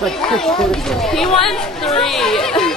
He won three.